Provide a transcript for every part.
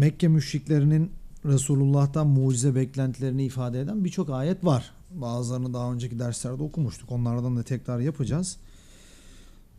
Mekke müşriklerinin Resulullah'tan mucize beklentilerini ifade eden birçok ayet var. Bazılarını daha önceki derslerde okumuştuk. Onlardan da tekrar yapacağız.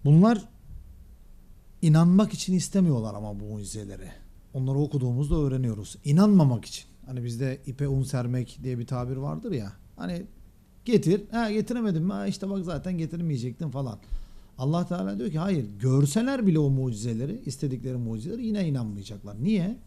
Bunlar inanmak için istemiyorlar ama bu mucizeleri. Onları okuduğumuzda öğreniyoruz. İnanmamak için. Hani bizde ipe un sermek diye bir tabir vardır ya. Hani getir. Ha getiremedim? Ha işte bak zaten getirmeyecektin falan. Allah Teala diyor ki hayır görseler bile o mucizeleri, istedikleri mucizeleri yine inanmayacaklar. Niye?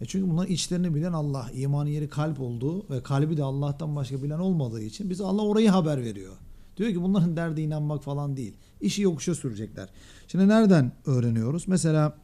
E çünkü bunların içlerini bilen Allah, imanı yeri kalp olduğu ve kalbi de Allah'tan başka bilen olmadığı için bize Allah orayı haber veriyor. Diyor ki bunların derdi inanmak falan değil. İşi yokuşa sürecekler. Şimdi nereden öğreniyoruz? Mesela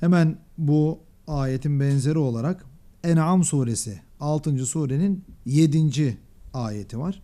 hemen bu ayetin benzeri olarak En'am suresi 6. surenin 7. ayeti var.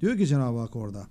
Diyor ki Cenab-ı Hak orada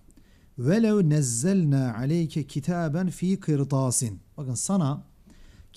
velev nezzelna aleyke kitaben fi kırtasin. Bakın sana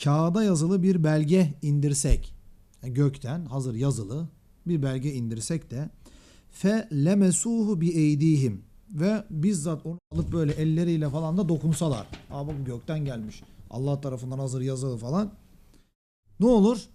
kağıda yazılı bir belge indirsek, yani gökten hazır yazılı bir belge indirsek de fe lemesuhu bi eydihim ve bizzat onu alıp böyle elleriyle falan da dokunsalar. Aa bak gökten gelmiş. Allah tarafından hazır yazılı falan. Ne olur?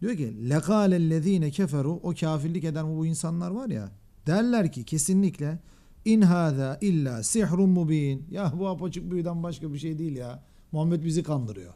Diyor ki lekâlellezîne keferu o kafirlik eden bu insanlar var ya derler ki kesinlikle in hâzâ illa sihrun mubin. Ya bu apaçık büyüden başka bir şey değil ya. Muhammed bizi kandırıyor.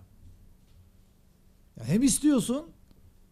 Ya hem istiyorsun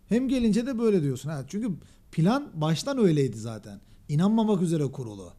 hem gelince de böyle diyorsun. Ha, çünkü plan baştan öyleydi zaten. İnanmamak üzere kurulu.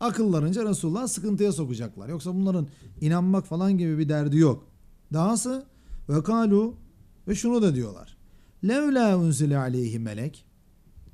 Akıllarınca Resulullah sıkıntıya sokacaklar. Yoksa bunların inanmak falan gibi bir derdi yok. Dahası ve kalu ve şunu da diyorlar. Levla unzile aleyhi melek.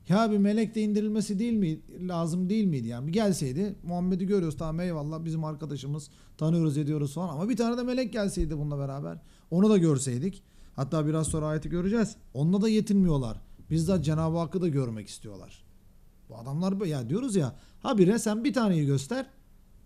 Ya bir melek de indirilmesi değil mi lazım değil miydi yani? Bir gelseydi Muhammed'i görüyoruz tamam eyvallah bizim arkadaşımız tanıyoruz ediyoruz falan ama bir tane de melek gelseydi bununla beraber onu da görseydik. Hatta biraz sonra ayeti göreceğiz. Onunla da yetinmiyorlar. Bizzat Cenab-ı Hakk'ı da görmek istiyorlar. Bu adamlar ya diyoruz ya habire sen bir taneyi göster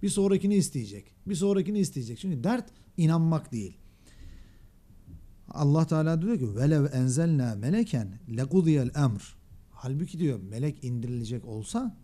bir sonrakini isteyecek. Bir sonrakini isteyecek. Çünkü dert inanmak değil. Allah Teala diyor ki velev enzelna meleken lekudiyel emr. Halbuki diyor melek indirilecek olsa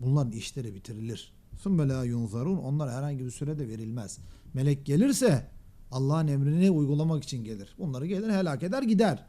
bunların işleri bitirilir. Sümme la yunzarun. Onlar herhangi bir sürede verilmez. Melek gelirse Allah'ın emrini uygulamak için gelir. Bunları gelir helak eder gider.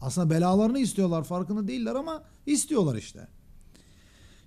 Aslında belalarını istiyorlar farkında değiller ama istiyorlar işte.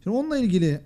Şimdi onunla ilgili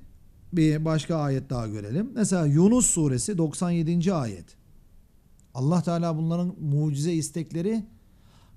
bir başka ayet daha görelim. Mesela Yunus suresi 97. ayet. Allah Teala bunların mucize istekleri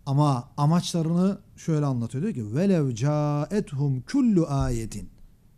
ama amaçlarını şöyle anlatıyor. Diyor ki velev caethum kullu ayetin.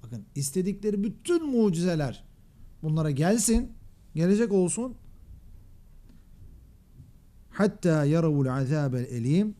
Bakın istedikleri bütün mucizeler bunlara gelsin, gelecek olsun. Hatta yaravul azabel elim.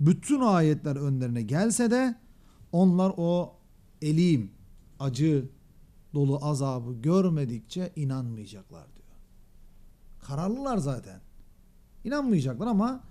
Bütün ayetler önlerine gelse de onlar o elim, acı dolu azabı görmedikçe inanmayacaklar diyor. Kararlılar zaten. İnanmayacaklar ama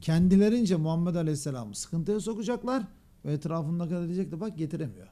kendilerince Muhammed Aleyhisselam'ı sıkıntıya sokacaklar ve etrafındakiler diyecek de bak getiremiyor.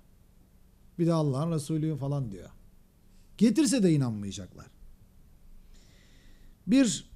Bir de Allah'ın Resulü falan diyor. Getirse de inanmayacaklar. Bir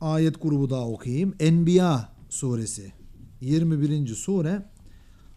ayet grubu daha okuyayım. Enbiya suresi 21. sure.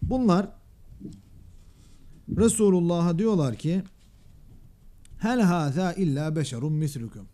Bunlar Resulullah'a diyorlar ki Hel haza illa beşerun mislukum.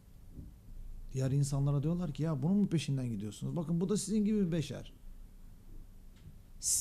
Diğer insanlara diyorlar ki ya bunun mu peşinden gidiyorsunuz? Bakın bu da sizin gibi bir beşer.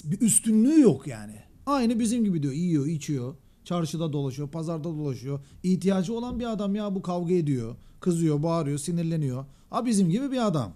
Bir üstünlüğü yok yani. Aynı bizim gibi diyor. Yiyor, içiyor. Çarşıda dolaşıyor, pazarda dolaşıyor. İhtiyacı olan bir adam ya bu kavga ediyor. Kızıyor, bağırıyor, sinirleniyor. Ha bizim gibi bir adam.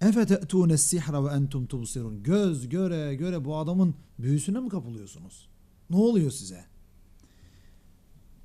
Efete'tûne sihra ve entum tubsirun. Göz göre göre bu adamın büyüsüne mi kapılıyorsunuz? Ne oluyor size?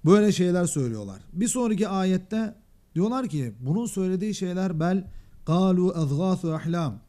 Böyle şeyler söylüyorlar. Bir sonraki ayette diyorlar ki bunun söylediği şeyler bel galu ezgâsu ahlam.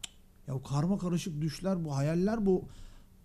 Ya karma karışık düşler bu hayaller bu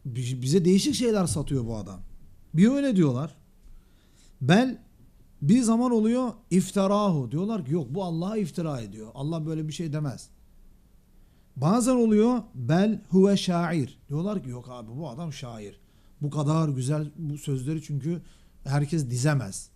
bize değişik şeyler satıyor bu adam. Bir öyle diyorlar. Bel bir zaman oluyor iftirahu diyorlar ki yok bu Allah'a iftira ediyor. Allah böyle bir şey demez. Bazen oluyor bel huve şair. Diyorlar ki yok abi bu adam şair. Bu kadar güzel bu sözleri çünkü herkes dizemez.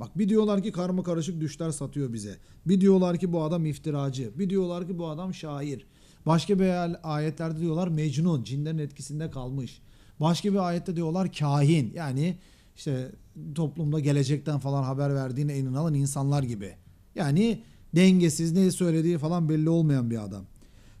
Bak bir diyorlar ki karma karışık düşler satıyor bize. Bir diyorlar ki bu adam iftiracı. Bir diyorlar ki bu adam şair. Başka bir ayetlerde diyorlar mecnun, cinlerin etkisinde kalmış. Başka bir ayette diyorlar kahin. Yani işte toplumda gelecekten falan haber verdiğine inanılan insanlar gibi. Yani dengesiz, ne söylediği falan belli olmayan bir adam.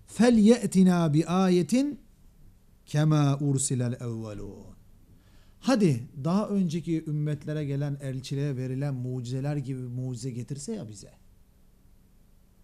fel ye'tina bi ayetin kema ursilel evvelun. Hadi daha önceki ümmetlere gelen elçilere verilen mucizeler gibi mucize getirse ya bize.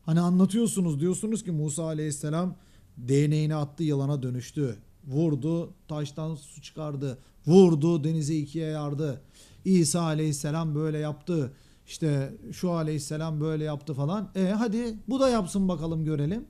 Hani anlatıyorsunuz diyorsunuz ki Musa aleyhisselam değneğini attı yılana dönüştü. Vurdu taştan su çıkardı. Vurdu denizi ikiye yardı. İsa aleyhisselam böyle yaptı. İşte şu aleyhisselam böyle yaptı falan. E hadi bu da yapsın bakalım görelim.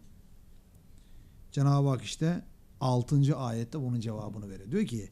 Cenab-ı Hak işte 6. ayette bunun cevabını veriyor. Diyor ki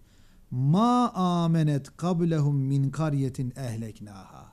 Ma amenet kablehum min karyetin ehleknaha.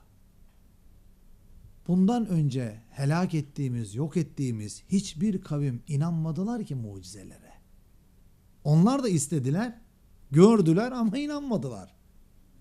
Bundan önce helak ettiğimiz, yok ettiğimiz hiçbir kavim inanmadılar ki mucizelere. Onlar da istediler, gördüler ama inanmadılar.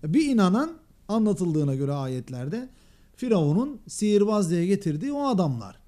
Bir inanan anlatıldığına göre ayetlerde Firavun'un sihirbaz diye getirdiği o adamlar.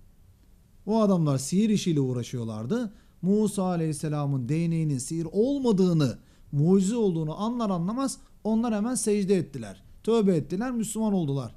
O adamlar sihir işiyle uğraşıyorlardı. Musa Aleyhisselam'ın değneğinin sihir olmadığını, mucize olduğunu anlar anlamaz onlar hemen secde ettiler. Tövbe ettiler, Müslüman oldular.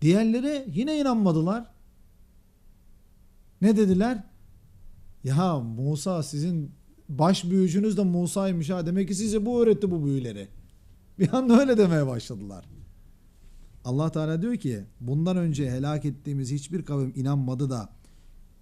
Diğerleri yine inanmadılar. Ne dediler? Ya Musa sizin baş büyücünüz de Musa'ymış ha. Demek ki size bu öğretti bu büyüleri. Bir anda öyle demeye başladılar. Allah Teala diyor ki bundan önce helak ettiğimiz hiçbir kavim inanmadı da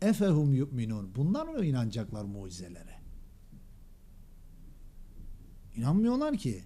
efehum yu'minun. Bunlar mı inanacaklar mucizelere? İnanmıyorlar ki.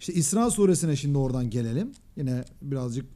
İşte İsra suresine şimdi oradan gelelim. Yine birazcık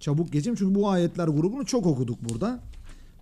çabuk geçeyim çünkü bu ayetler grubunu çok okuduk burada.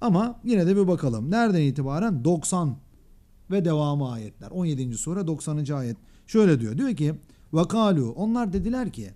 Ama yine de bir bakalım. Nereden itibaren? 90 ve devamı ayetler. 17. sure 90. ayet. Şöyle diyor. Diyor ki vakalu onlar dediler ki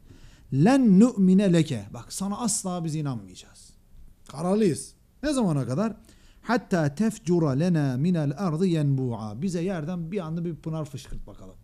len nu'mine leke. Bak sana asla biz inanmayacağız. Kararlıyız. Ne zamana kadar? Hatta tefcura lena minel ardı yenbu'a. Bize yerden bir anda bir pınar fışkırt bakalım.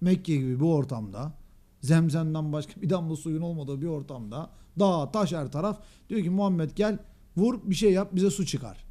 Mekke gibi bir ortamda zemzemden başka bir damla suyun olmadığı bir ortamda dağ taş her taraf diyor ki Muhammed gel vur bir şey yap bize su çıkar.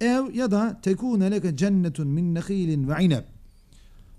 Ev ya da tekune leke cennetun min nehilin ve ineb.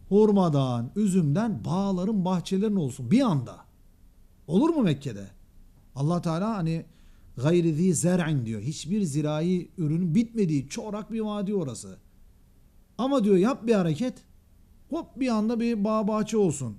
Hurmadan, üzümden bağların, bahçelerin olsun bir anda. Olur mu Mekke'de? Allah Teala hani gayri zi zer'in diyor. Hiçbir zirai ürünün bitmediği çorak bir vadi orası. Ama diyor yap bir hareket. Hop bir anda bir bağ bahçe olsun.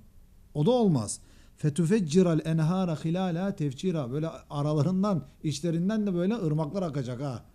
O da olmaz. Fetufecciral enhara hilala tefcira. Böyle aralarından, içlerinden de böyle ırmaklar akacak ha.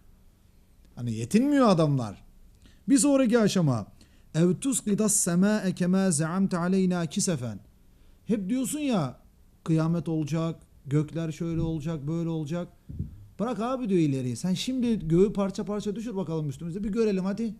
Hani yetinmiyor adamlar. Bir sonraki aşama. Ev tusqitas semâe kemâ zeamte aleyna kisefen. Hep diyorsun ya kıyamet olacak, gökler şöyle olacak, böyle olacak. Bırak abi diyor ileriyi. Sen şimdi göğü parça parça düşür bakalım üstümüze. Bir görelim hadi.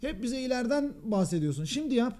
Hep bize ileriden bahsediyorsun. Şimdi yap.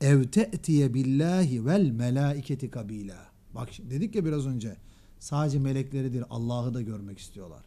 Ev te'tiye billahi vel melaiketi kabila. Bak dedik ya biraz önce. Sadece melekleridir. Allah'ı da görmek istiyorlar.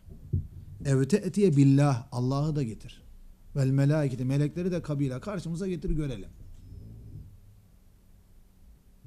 Ev te'tiye billah. Allah'ı da getir. Vel melaiketi. Melekleri de kabila. Karşımıza getir görelim.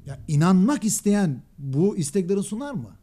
Ya inanmak isteyen bu istekleri sunar mı?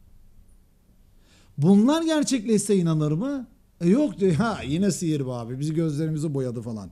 Bunlar gerçekleşse inanır mı? E yok diyor. Ha yine sihir be abi. Bizi gözlerimizi boyadı falan.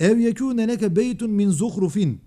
Ev yekûne leke beytun min zuhrufin.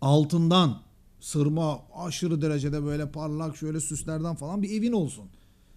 Altından sırma aşırı derecede böyle parlak şöyle süslerden falan bir evin olsun.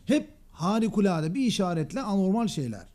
Hep harikulade bir işaretle anormal şeyler.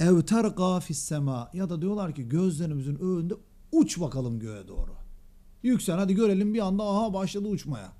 Ev terqa fis sema ya da diyorlar ki gözlerimizin önünde uç bakalım göğe doğru. Yüksel hadi görelim bir anda aha başladı uçmaya.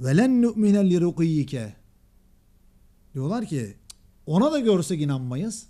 Velen nu'mine li ruqiyike. Diyorlar ki ona da görsek inanmayız.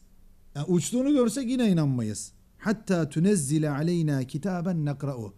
Yani uçtuğunu görsek yine inanmayız. Hatta tunezzile aleyna kitaben nekra'u.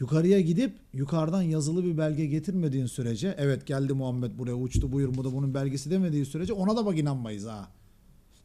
Yukarıya gidip yukarıdan yazılı bir belge getirmediğin sürece evet geldi Muhammed buraya uçtu buyur bu da bunun belgesi demediği sürece ona da bak inanmayız ha.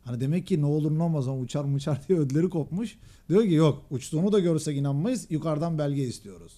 Hani demek ki ne olur ne olmaz ama uçar mı uçar diye ödleri kopmuş. Diyor ki yok uçtuğunu da görsek inanmayız yukarıdan belge istiyoruz.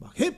Bak hep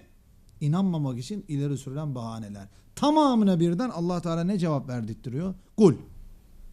inanmamak için ileri sürülen bahaneler. Tamamına birden Allah Teala ne cevap verdirtiyor? Kul.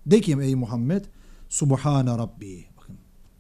De ki ey Muhammed Subhane Rabbi.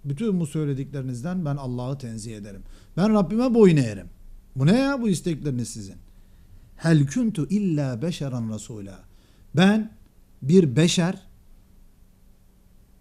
Bütün bu söylediklerinizden ben Allah'ı tenzih ederim. Ben Rabbime boyun eğerim. Bu ne ya bu istekleriniz sizin? Hel kuntu illa beşeran rasula. Ben bir beşer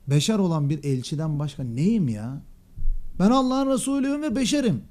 beşer olan bir elçiden başka neyim ya? Ben Allah'ın Resulüyüm ve beşerim.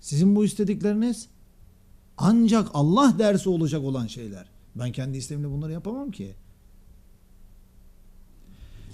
Sizin bu istedikleriniz ancak Allah dersi olacak olan şeyler. Ben kendi isteğimle bunları yapamam ki.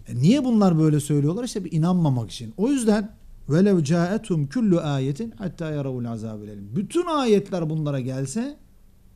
E niye bunlar böyle söylüyorlar? İşte bir inanmamak için. O yüzden velev caetum kullu ayetin hatta yaravul azabil elim. Bütün ayetler bunlara gelse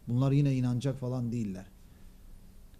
bunlar yine inanacak falan değiller.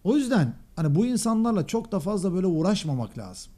O yüzden hani bu insanlarla çok da fazla böyle uğraşmamak lazım.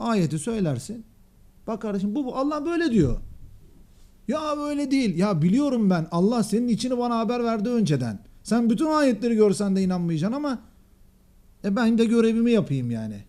Ayeti söylersin. Bak kardeşim bu, bu Allah böyle diyor. Ya böyle değil. Ya biliyorum ben. Allah senin içini bana haber verdi önceden. Sen bütün ayetleri görsen de inanmayacaksın ama e ben de görevimi yapayım yani.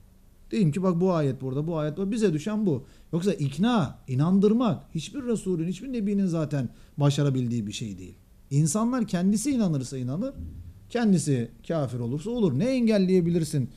Diyeyim ki bak bu ayet burada, bu ayet burada. Bize düşen bu. Yoksa ikna, inandırmak hiçbir Resulün, hiçbir Nebinin zaten başarabildiği bir şey değil. İnsanlar kendisi inanırsa inanır, kendisi kafir olursa olur. Ne engelleyebilirsin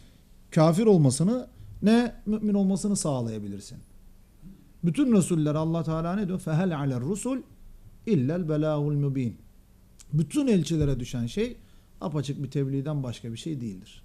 kafir olmasını ne mümin olmasını sağlayabilirsin. Bütün Resuller Allah Teala ne diyor? Fehel aler rusul illel belagul mübin. Bütün elçilere düşen şey apaçık bir tebliğden başka bir şey değildir.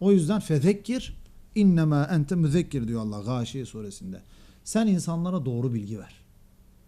O yüzden fezekkir innema ente müzekkir diyor Allah Gâşiye suresinde. Sen insanlara doğru bilgi ver.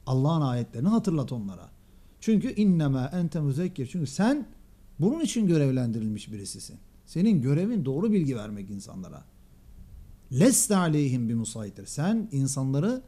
Allah'ın ayetlerini hatırlat onlara. Çünkü innema ente müzekkir. Çünkü sen bunun için görevlendirilmiş birisisin. Senin görevin doğru bilgi vermek insanlara. Leste aleyhim bir musaytir. Sen insanları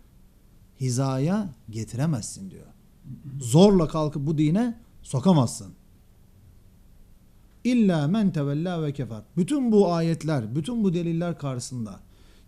hizaya getiremezsin diyor. Zorla kalkıp bu dine sokamazsın. İlla men tevella ve kefer. Bütün bu ayetler, bütün bu deliller karşısında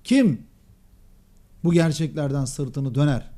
kim bu gerçeklerden sırtını döner,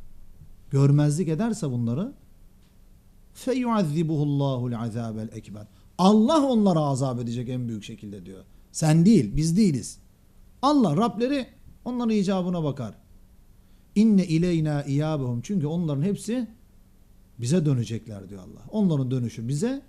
görmezlik ederse bunları feyuazzibuhullahul azabel ekber. Allah onlara azap edecek en büyük şekilde diyor. Sen değil, biz değiliz. Allah Rableri onların icabına bakar. İnne ileyna iyabuhum. Çünkü onların hepsi bize dönecekler diyor Allah. Onların dönüşü bize.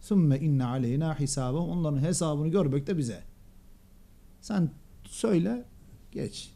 Sümme inne aleyna hisabahum. Onların hesabını görmek de bize. Sen söyle geç.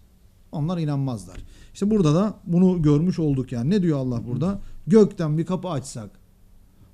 Onlar inanmazlar. İşte burada da bunu görmüş olduk yani. Ne diyor Allah burada? Gökten bir kapı açsak.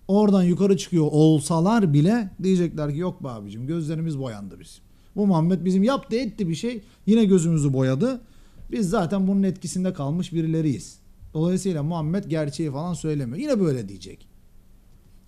Oradan yukarı çıkıyor olsalar bile diyecekler ki yok be abicim gözlerimiz boyandı bizim. Bu Muhammed bizim yaptı etti bir şey yine gözümüzü boyadı. Biz zaten bunun etkisinde kalmış birileriyiz. Dolayısıyla Muhammed gerçeği falan söylemiyor. Yine böyle diyecek.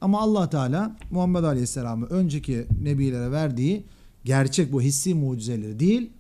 Ama Allah Teala Muhammed Aleyhisselam'ı önceki nebilere verdiği gerçek bu hissi mucizeleri değil.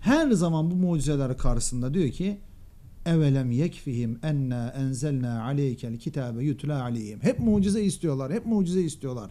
Her zaman bu mucizeler karşısında diyor ki evelem yekfihim enna enzelna aleykel kitabe yutla aleyhim. Hep mucize istiyorlar. Hep mucize istiyorlar.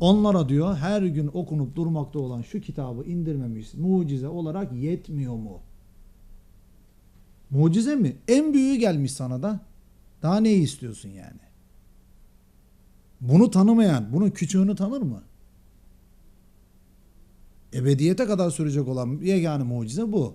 Onlara diyor her gün okunup durmakta olan şu kitabı indirmemiz mucize olarak yetmiyor mu? Mucize mi? En büyüğü gelmiş sana da. Daha neyi istiyorsun yani? Bunu tanımayan, bunun küçüğünü tanır mı? Ebediyete kadar sürecek olan yegane mucize bu.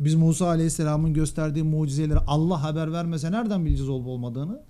Biz Musa Aleyhisselam'ın gösterdiği mucizeleri Allah haber vermese nereden bileceğiz olup olmadığını?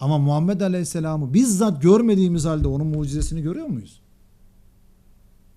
Ama Muhammed Aleyhisselam'ı bizzat görmediğimiz halde onun mucizesini görüyor muyuz?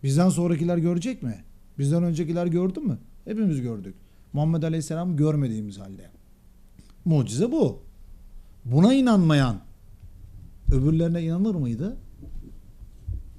Bizden sonrakiler görecek mi? Bizden öncekiler gördü mü? Hepimiz gördük. Muhammed Aleyhisselam görmediğimiz halde. Mucize bu. Buna inanmayan öbürlerine inanır mıydı?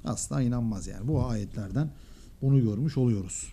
Asla inanmaz yani. Bu ayetlerden bunu görmüş oluyoruz.